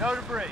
No debris.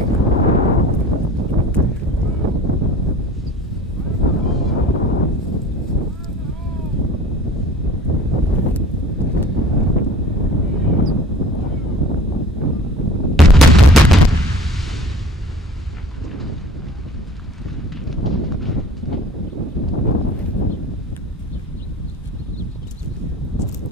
On.